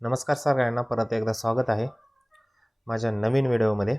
नमस्कार सगळ्यांना परत एकदा स्वागत आहे माझ्या नवीन व्हिडिओमध्ये.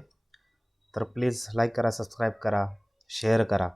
तर प्लीज लाईक करा सबस्क्राईब करा शेअर करा.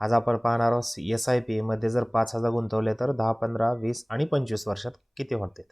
आज आपण पाहणार आहोत एस आय पीमध्ये जर पाच हजार गुंतवले तर दहा पंधरा वीस आणि पंचवीस वर्षात किती होते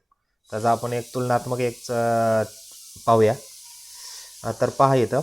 त्याचा आपण एक तुलनात्मक एक पाहूया. तर पहा इथं.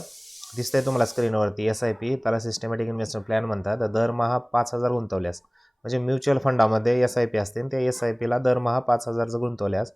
दिसतंय तुम्हाला स्क्रीनवरती एस आय पी त्याला सिस्टमॅटिक इन्व्हेस्टमेंट प्लॅन म्हणतात. दरमहा पाच हजार गुंतवल्यास म्हणजे म्युच्युअल फंडामध्ये एस आय पी असतील त्या एस आय पीला दरमहा पाच हजार जर गुंतवल्यास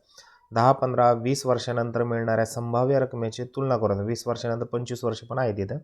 दहा पंधरा वीस वर्षानंतर मिळणाऱ्या संभाव्य रकमेची तुलना करून वीस वर्षानंतर पंचवीस वर्ष पण आहे तिथं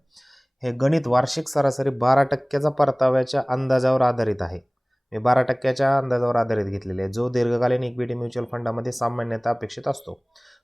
हे गणित वार्षिक सरासरी बारा टक्क्याचा परताव्याच्या अंदाजावर आधारित आहे. मी बारा टक्क्याच्या अंदाजावर आधारित घेतलेले आहे. जो दीर्घकालीन इक्विटी म्युच्युअल फंडामध्ये सामान्यतः अपेक्षित असतो.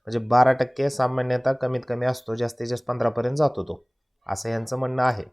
म्हणजे बारा टक्के सामान्यतः कमीत कमी असतो जास्तीत जास्त पंधरापर्यंत जातो तो. असं यांचं म्हणणं आहे.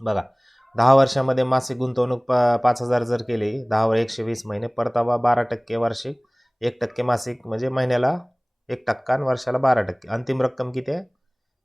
बघा दहा वर्षामध्ये मासिक गुंतवणूक प पाच हजार जर केली दहावर एकशे वीस महिने परतावा बारा टक्के वार्षिक एक टक्के मासिक म्हणजे महिन्याला एक टक्का आणि वर्षाला बारा टक्के. अंतिम रक्कम किती आहे?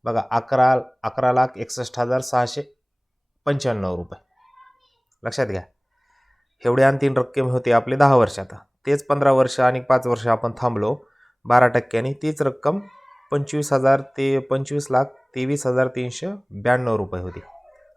बघा अकरा अकरा लाख एकसष्ट हजार सहाशे पंच्याण्णव रुपये. लक्षात घ्या. एवढी अंतिम रक्कम होती आपली दहा वर्षात. तेच पंधरा वर्ष आणि पाच वर्ष आपण थांबलो. बारा टक्क्यांनी तीच रक्कम पंचवीस हजार ते पंचवीस लाख तेवीस हजार तीनशे ब्याण्णव रुपये होती.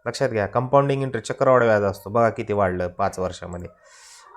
लक्षात घ्या कंपाऊंडिंग इंटरेस्ट चक्रवाढ व्याज असतो. बघा किती वाढलं पाच वर्षामध्ये.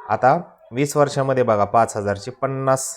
आता वीस वर्षामध्ये बघा पाच हजारचे पन्नास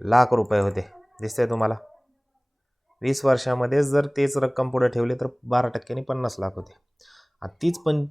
लाख रुपये होते. दिसतंय तुम्हाला? वीस वर्षामध्ये जर तेच रक्कम पुढे ठेवली तर बारा टक्क्यांनी पन्नास लाख होते. आणि तीच पण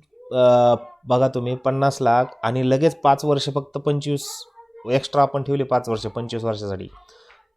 बघा तुम्ही पन्नास लाख आणि लगेच पाच वर्ष फक्त पंचवीस एक्स्ट्रा आपण ठेवली पाच वर्ष पंचवीस वर्षासाठी.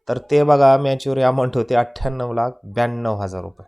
तर ते बघा मॅच्युअर अमाऊंट होते अठ्ठ्याण्णव लाख ब्याण्णव हजार रुपये.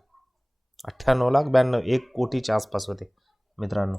अठ्ठ्याण्णव लाख ब्याण्णव एक कोटीच्या आसपास होते मित्रांनो.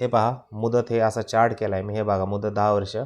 हे पहा मुदत हे असा चार्ट केला आहे मी. हे बघा मुदत दहा वर्ष.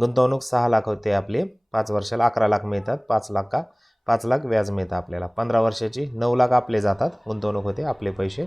गुंतवणूक सहा लाख होते आपले. पाच वर्षाला अकरा लाख मिळतात. पाच लाख का? पाच लाख व्याज मिळतं आपल्याला. पंधरा वर्षाची नऊ लाख आपले जातात. गुंतवणूक होते आपले पैसे.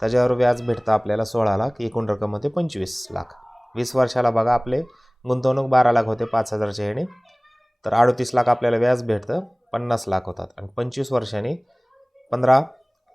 त्याच्यावर व्याज भेटतं आपल्याला सोळा लाख. एकूण रक्कम होते पंचवीस लाख. वीस वर्षाला बघा आपले. गुंतवणूक बारा लाख होते पाच हजारच्या ह्याने तर अडतीस लाख आपल्याला व्याज भेटतं. पन्नास लाख होतात. आणि पंचवीस वर्षांनी पंधरा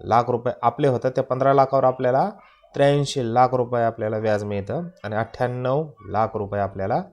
लाख रुपये आपले होतं त्या पंधरा लाखावर आपल्याला त्र्याऐंशी लाख रुपये आपल्याला व्याज मिळतं आणि अठ्ठ्याण्णव लाख रुपये आपल्याला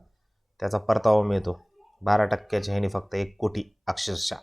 त्याचा परतावा मिळतो. बारा टक्क्याच्या ह्याने फक्त एक कोटी अक्षरशः.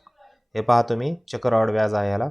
हे पहा तुम्ही चक्रवाढ व्याज आहे याला.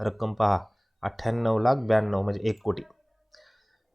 रक्कम पहा अठ्ठ्याण्णव लाख ब्याण्णव म्हणजे एक कोटी.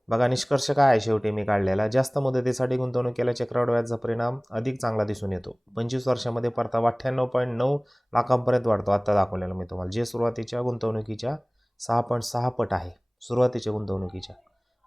बघा निष्कर्ष काय आहे शेवटी मी काढलेला? जास्त मुदतीसाठी गुंतवणूक केल्या चक्रवाढ व्याजाचा परिणाम अधिक चांगला दिसून येतो. पंचवीस वर्षामध्ये परतावा अठ्ठ्याण्णव पॉईंट नऊ लाखांपर्यंत वाढतो. आत्ता दाखवलेला मी तुम्हाला. जे सुरुवातीच्या गुंतवणुकीच्या सहा पॉईंट सहा पट आहे. सुरुवातीच्या गुंतवणुकीच्या.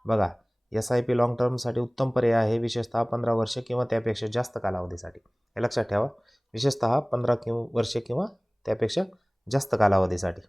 बघा एस आय पी लाँग टर्मसाठी उत्तम पर्याय आहे विशेषतः पंधरा वर्ष किंवा त्यापेक्षा जास्त कालावधीसाठी. हे लक्षात ठेवा. विशेषतः पंधरा किंवा वर्ष किंवा त्यापेक्षा जास्त कालावधीसाठी.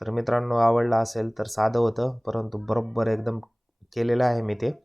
तर मित्रांनो आवडला असेल तर साधं होतं परंतु बरोबर एकदम केलेलं आहे मी ते.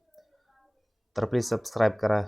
तर प्लीज सबस्क्राईब करा.